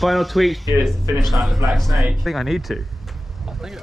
Final tweaks. Here's the finish line of Black Snake. I think I need to. I think it's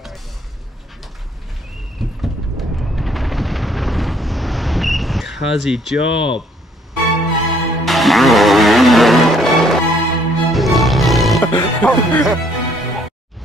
Cuzzy job.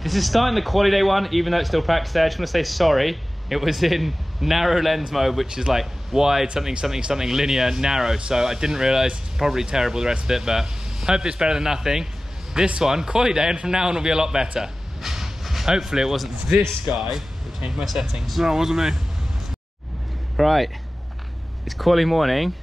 this is starting the quality day one, even though it's still practice day. I just want to say sorry. It was in narrow lens mode, which is like wide, something, something, something, linear, narrow. So I didn't realize it's probably terrible the rest of it, but hope it's better than nothing. This one, quality day, and from now on will be a lot better. Hopefully it wasn't this guy. We'll change my settings. No, it wasn't me. Right, it's quality morning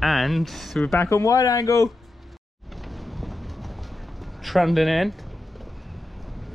and we're back on wide angle. Trundling in,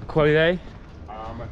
quality day.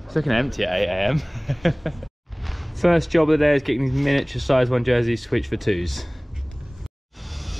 It's looking empty at 8 a.m. First job of the day is getting these miniature size one jerseys switched for twos.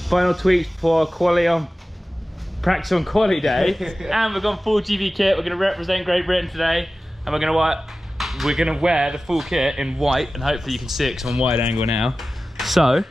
Final tweaks for quality on practice on quality day and we've gone full GB kit. We're going to represent Great Britain today and we're going to wear, we're going to wear the full kit in white and hopefully you can see it on wide angle now. So,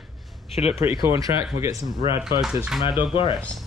should look pretty cool on track. We'll get some rad photos from Mad Dog Boris.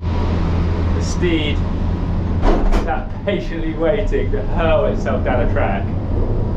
The steed is that patiently waiting to hurl itself down a track.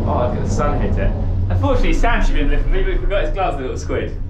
Oh, look at the sun hit it. Unfortunately, Sam should be lifting me, but we forgot his gloves, the little squid.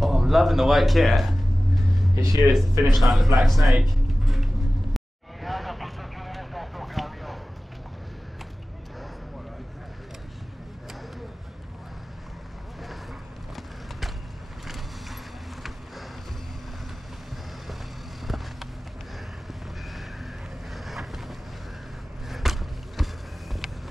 Oh, I'm loving the white kit. Here she is, the finish line of Black Snake.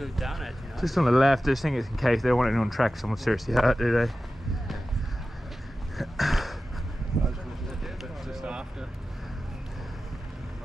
Dude down at, you know? Just on the left, just think it's in case they don't want anyone on track someone seriously hurt, do they?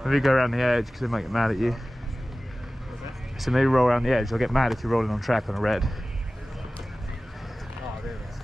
Maybe go around the edge because they might get mad at you. So maybe roll around the edge. They'll get mad if you're rolling on track on a red. Oh, there it is.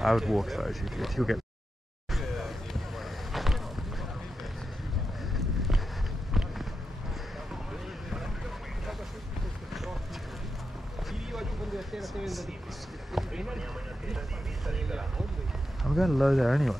I would walk you- you'll get I'm going low there anyway.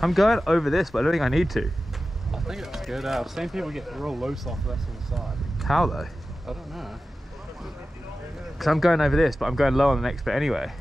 I'm going over this, but I don't think I need to. I think it's good. Uh, I've seen people get real loose off this on the side. How though? I don't know. Because I'm going over this, but I'm going low on the next bit anyway.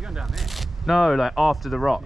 You're going down there. No, like after the rock.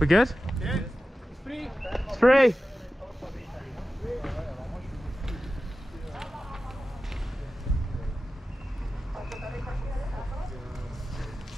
We good? Yeah. It's pretty. It's free.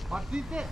Partite!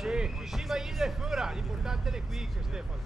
Sì, ci si va in e fuori, l'importante è qui che Stefano.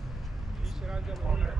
Lì sarà anche a morire.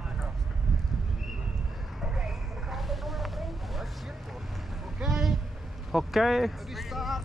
Ok? Ok?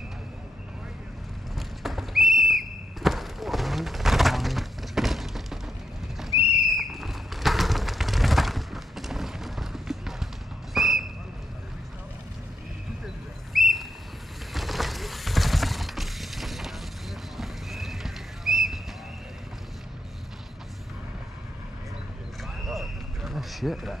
Shit, that.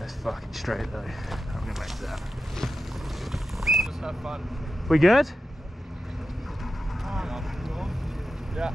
That's fucking straight though. I'm gonna make that. Just have fun. We good? Yeah.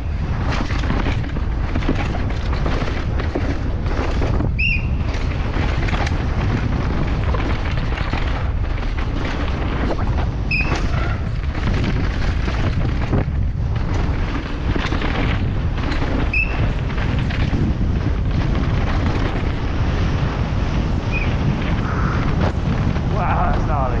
Wow, that's gnarly.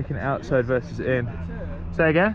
Checking outside versus in. Say again?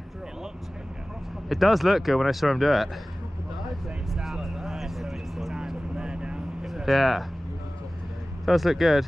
It does look good when I saw him do it. Yeah. Does look good.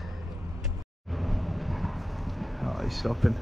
Oh, he's stopping.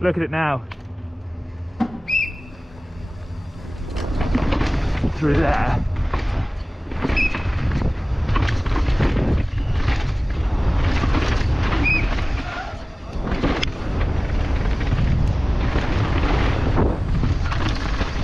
Look at it now. Through there.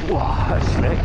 Wow, that's slick.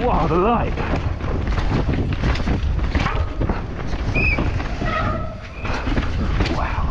Wow, the light. Wow.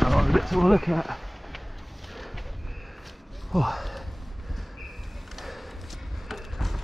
I want a bit to look at. Oh.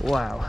Wow.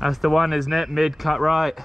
That's the one, isn't it? Mid cut right.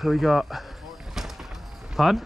Who we got? Pun?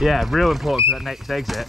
Yeah, real important for that next exit.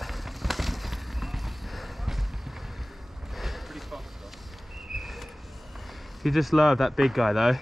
You just love that big guy though.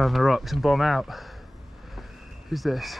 Turn the rocks and bomb out. Who's this?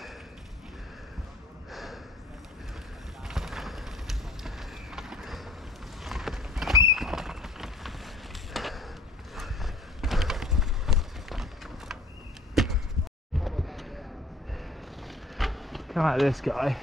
Come at this guy.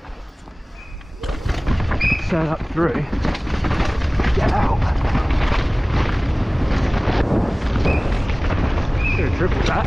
Set up through. Get out. Tripled that.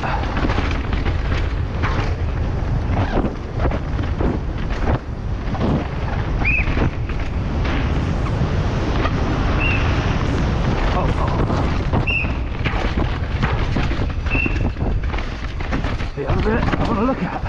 Oh, oh. The other bit I look at.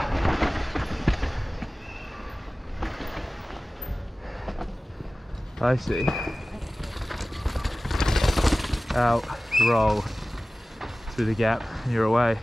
I see. Out, roll through the gap, and you're away.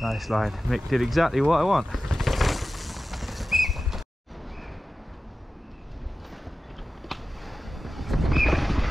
Nice line. Mick did exactly what I want.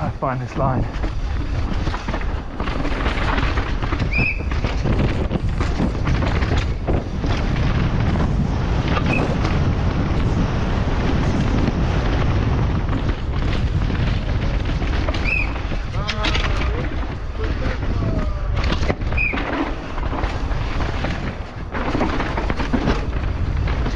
I find this line.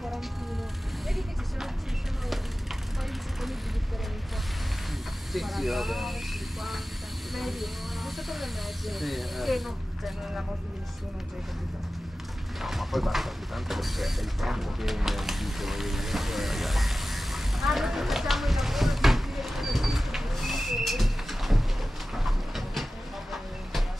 41. Vedi che ci sono, ci sono un paio di secondi di differenza. Sì, sì, vabbè. 50. Vedi, non so come mezzo. Sì, eh. Che non, cioè, non è la morte di nessuno, cioè, capito? No, ma poi basta tanto perché è il tempo che dire, ragazzi. Ah, noi facciamo il lavoro di dire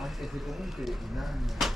Anche se comunque in anni...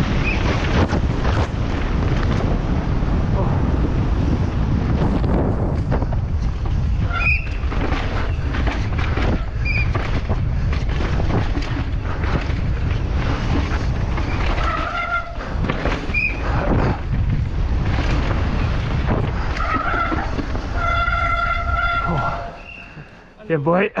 Yeah, boy.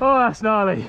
Oh, that's gnarly.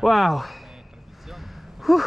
Wow. Whew.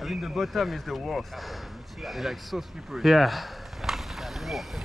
I mean, the bottom is the worst. It's like so slippery. Yeah.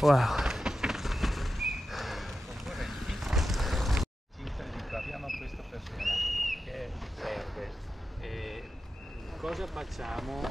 Wow. Abbiamo questa persona che serve. E cosa facciamo?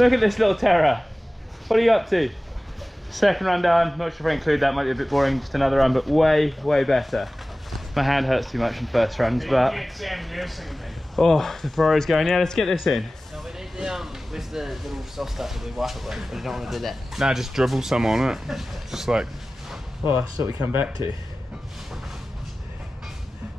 Look at this little terror. What are you up to? Second run done. Not sure if I include that. Might be a bit boring. Just another run, but way, way better. My hand hurts too much in first runs, but oh, the Ferrari's going. Yeah, let's get this in. No, we need the, um, where's the little soft stuff that we wipe it with? But I don't want to do that. Nah, just dribble some on it. Just like Well, that's what we come back to.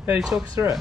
Yeah, you talk us through it.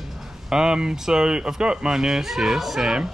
Um, so I've got my nurse here, Sam,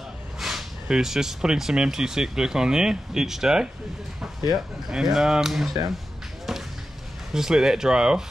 who's just putting some antiseptic on there each day, Yeah. and yeah. um, just let that dry off,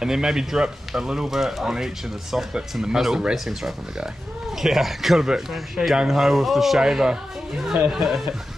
and then maybe drip a little bit on each of the soft bits in the How's middle. the racing stripe on the guy? yeah, got a bit gung ho with the shaver.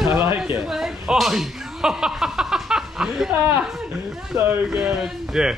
I like it. Oh, so good. Yeah,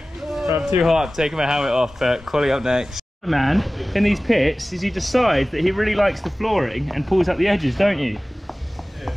I'm too hot. I'm taking my helmet off. But quality up next. Man, in these pits, is he decides that he really likes the flooring and pulls out the edges, don't you?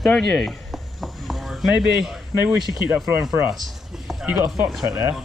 Don't you? Maybe, maybe we should keep that flooring for us. You got a fox right there.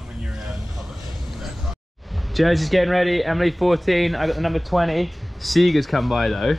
Jersey's getting ready. Emily 14. I got the number 20. Seeger's come by though.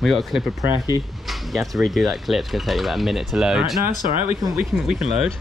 We got a clip of Pracky. You have to redo that clip. It's going to take you about a minute to load. Alright, no, it's alright. We can, we can, we can load.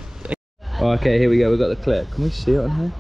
Oh, okay, here we go. we've got the clip. Can we see it on here?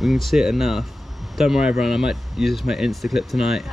We can see it enough. Don't worry, everyone. I might use this my Insta clip tonight.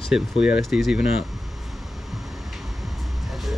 See it before the LSD's even up.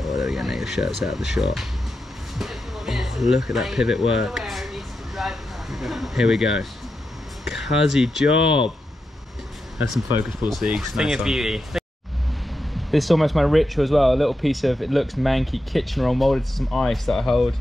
Oh, there we go. Now your shirt's out of the shot. Oh, look at that pivot work. Here we go. Cuzzy job. That's some focus pull Siegs. Thing Nice of beauty. This is almost my ritual as well. A little piece of, it looks manky, kitchen roll molded to some ice that I hold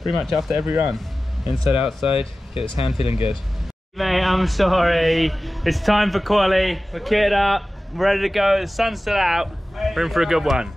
pretty much after every run. Inside, outside, get this hand feeling good. Mate, I'm sorry. It's time for quali. We're kitted up, we're ready to go. The sun's still out. We're in for a good one.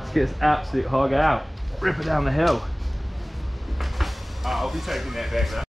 Let's get this absolute hog out. Rip it down the hill. I'll be taking that back. Though.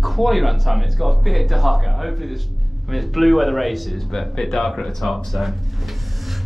quali run time. It's got a bit darker. Hopefully this, I mean it's blue where the race is, but a bit darker at the top. So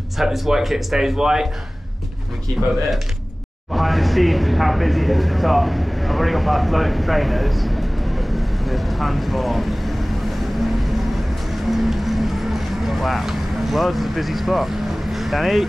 let's hope this white kit stays white. And we keep up there. Behind the scenes, and how busy it is at the top. I've already got past loads of trainers. And there's tons more. Wow. Well, this is a busy spot. Danny.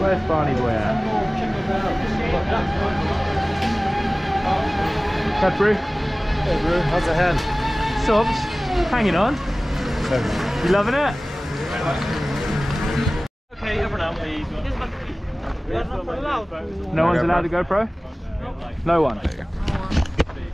Where's Barney Boy at? That brew? Hey, bro, how's the hand? Sobs, hanging on. You loving it? Okay, over now, please. No one's allowed to go pro? No one.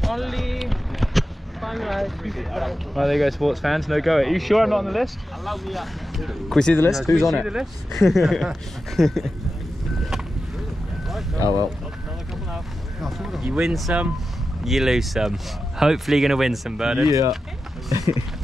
Only five rides. There you go, sports fans. No go. Are you sure I'm not on the list? Can we see the list? Who's on it? Oh well. You win some, you lose some. Hopefully you're going to win some, Bernard. Yeah.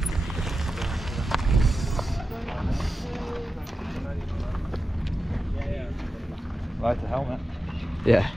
like the helmet. Yeah.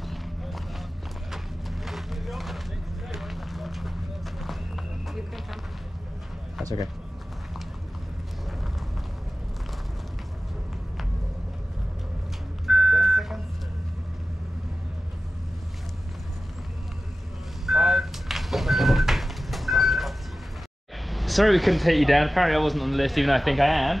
Sorry we couldn't take you down. Apparently I wasn't on the list, even though I think I am.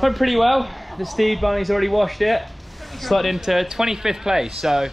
Went pretty well. The Steed Barney's already washed it. Slotted into 25th place, so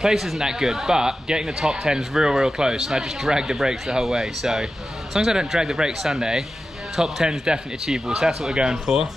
place isn't that good, but getting the top 10 is real, real close. And I just dragged the brakes the whole way. So as long as I don't drag the brakes Sunday, top 10 is definitely achievable. So that's what we're going for.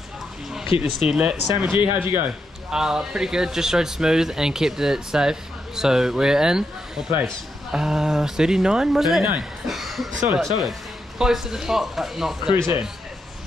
Keep the Steed lit. Sammy G, how'd you go? Uh, pretty good. Just rode smooth and kept it safe. So we're in. What place? Uh, 39 was 39. Solid, solid. Close to the top, but not Cruise in.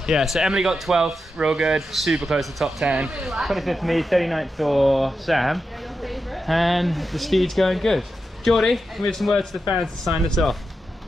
Yeah, so Emily got 12th, real good, super close to top 10. 25th me, 39th for Sam. And the Steed's going good. Geordie, can we have some words to the fans to sign this off?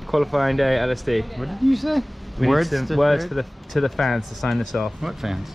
Qualifying day LSD. What did you say? We Words need some to- words for the, to the fans to sign this off. What fans?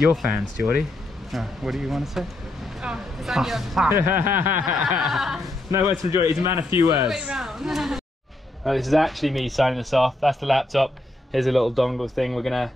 Your fans, Geordie. Uh, what do you want to say? Oh, it's on you. no words from Geordie, he's a man of few words. Oh, this is actually me signing this off. That's the laptop. Here's a little dongle thing. We're gonna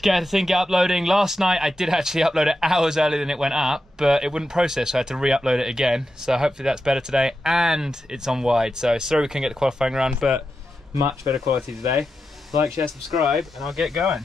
get the thing uploading. Last night I did actually upload it hours earlier than it went up, but it wouldn't process, so I had to re-upload it again. So hopefully that's better today, and it's on wide. So sorry we couldn't get the qualifying run, but much better quality today. Like, share, subscribe, and I'll get going.